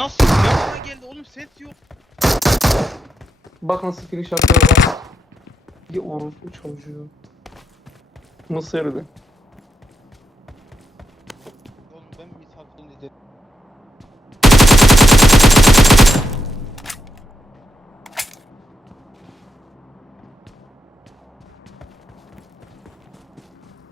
nasıl yapma geldi oğlum ses yok. Bak nasıl finish atıyor bak. Bir orospu çocuğu. Mısır'dı. Oğlum ben misafirini izledim.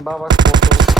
Bak bak fotoğrafı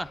burada.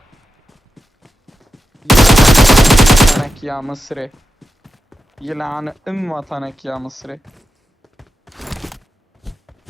Vatanak ya Mısır'ı. Yılanı ım vatanak ya Mısır'ı.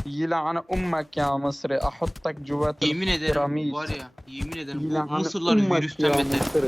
Yılanı ummak ya Mısır'ı. Ahuttak cüvetel Yemin ederim piramiz. var ya. Yemin ederim. Yılanı Mısırlar virüsten beter.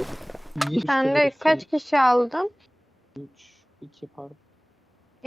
Sen de kaç kişi aldın? 3, 2 pardon.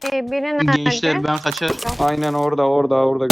Ee, biri nerede? Gençler ben kaçar. Aynen orada orada orada.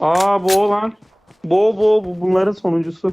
Aa bu olan. Bo bo bu bunların sonuncusu.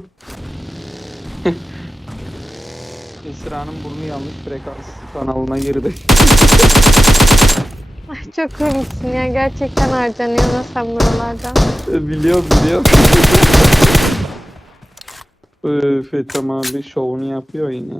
Esra'nın burnu yanlış frekans kanalına girdi. Ay, Çok komiksin ya. Gerçekten harcanıyor sen buralardan. biliyor biliyor. Öf Ethem abi şovunu yapıyor yine.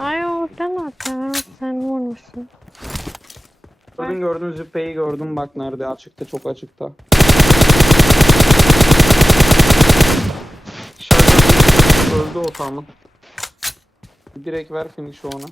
Ay oradan at ya. Sen vurmuşsun. Gördün gördün züppeyi gördüm bak nerede açıkta çok açıkta. Öldü o tamam. Direkt ver finish ona.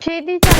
Şey diyeceğim.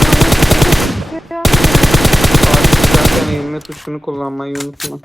Abi zaten eğilme tuşunu kullanmayı unutma.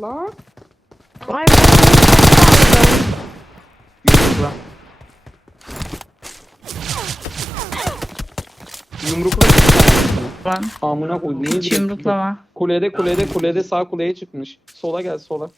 Lan. Ay ben onu aldım. Yumrukla. Lan Amına koyayım. niye hiç direkt- yumruklama. Kulede kulede kulede sağ kuleye çıkmış. Sola gel sola.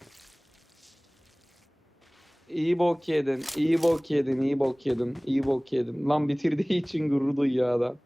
İyi bok yedin. iyi bok yedin. iyi bok yedin. iyi bok yedin. Lan bitirdiği için gurur duyuyor adam.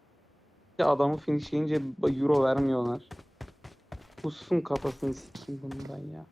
Ya adamı finishleyince euro vermiyorlar. Kussun kafasını sikeyim bundan ya.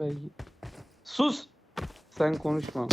Ay. Sus! Sen konuşma.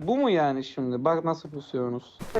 Bu mu yani şimdi? Bak nasıl pusuyorsunuz.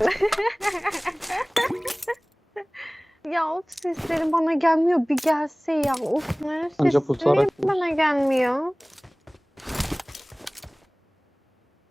Ya of sesleri bana gelmiyor. Bir gelse ya. Of ne Anca sesleri pusarak vur. bana gelmiyor.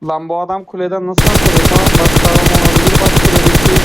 Lan bu adam kuleden nasıl atıyor? Tamam bak tamam olabilir bak kuledeki.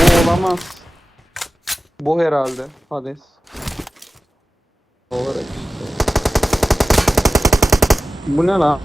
Bu olamaz. Bu herhalde. Hades. Olarak işte. Bu ne lan?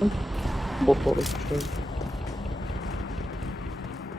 Bot.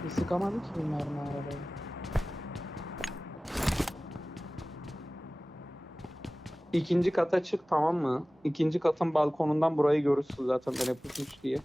Bir sıkamadı ki bunlar mı arabayı? İkinci kata çık tamam mı? İkinci katın balkonundan burayı görürsün zaten nereye pusmuş diye.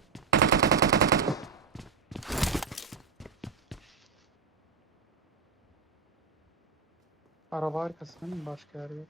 Araba arkasında mı başka yer yok?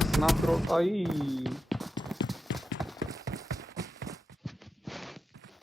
Alırsın afro. Ay.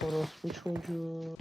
Orospu çocuğu.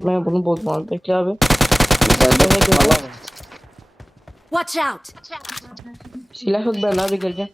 Ben bunu bozmam. Bekle abi. Watch out! Silah yok ben abi geleceğim.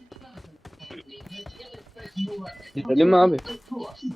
Gidelim mi abi?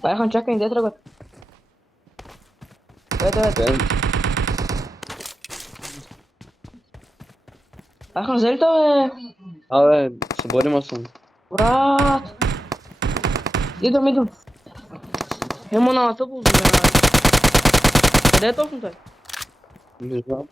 Ayhan çakın detre bak. Evet evet. Ben Ayhan zelta ve. Ale borimo sam. Brat. Idem idem. Hem ona atı buldum ya. Nereye toksun sen? Güzel.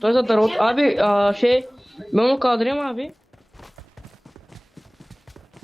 Dur dur dur. Abi aa, şey. Ben onu kaldırayım abi.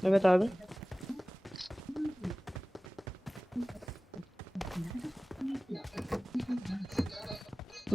Evet abi.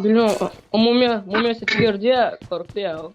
Bilmiyorum. O, mumya, mumya seti gördü ya. Korktu ya o.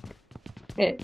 E,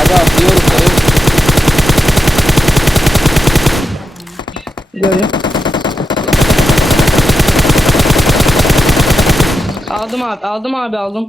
Abi Yukarı atlıyor yukarı. Gördüm. Aldım abi, aldım abi, aldım.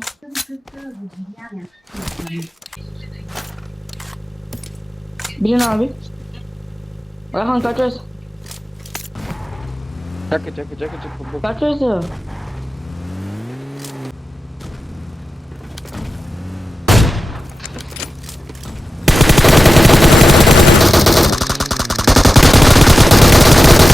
Bilin abi. Orhan kaçıyorsun. Çakı çakı çakı çakı. Kaçıyorsun.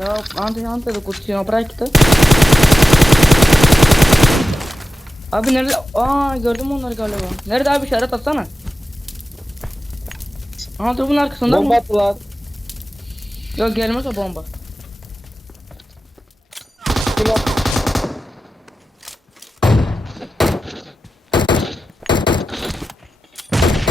Ya anti anti de kutuyor bırak gitti. Abi nerede? Aa gördüm onları galiba. Nerede abi işaret atsana. Aha dur bunun arkasında Bomba mı? attılar. Yok gelmez o bomba.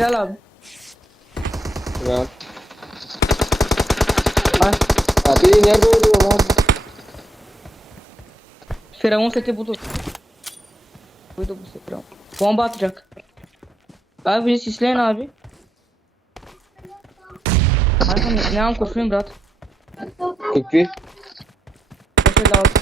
Hilal abi. Ya. Ay. Abi nerede oluyor lan? Firavun seti budur. Buydu bu set Firavun. Bomba atacak. Abi beni sisleyin abi. Kanka ne, an koşuyorum Murat. 41. Koşuyor lazım.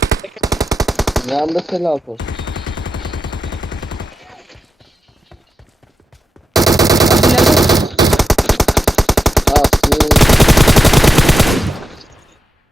Ne anda selam olsun. Abi nerede? Abi.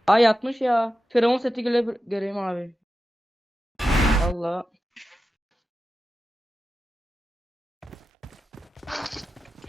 Ay yatmış ya. Firavun seti göre göreyim abi. Allah.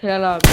Helal abi.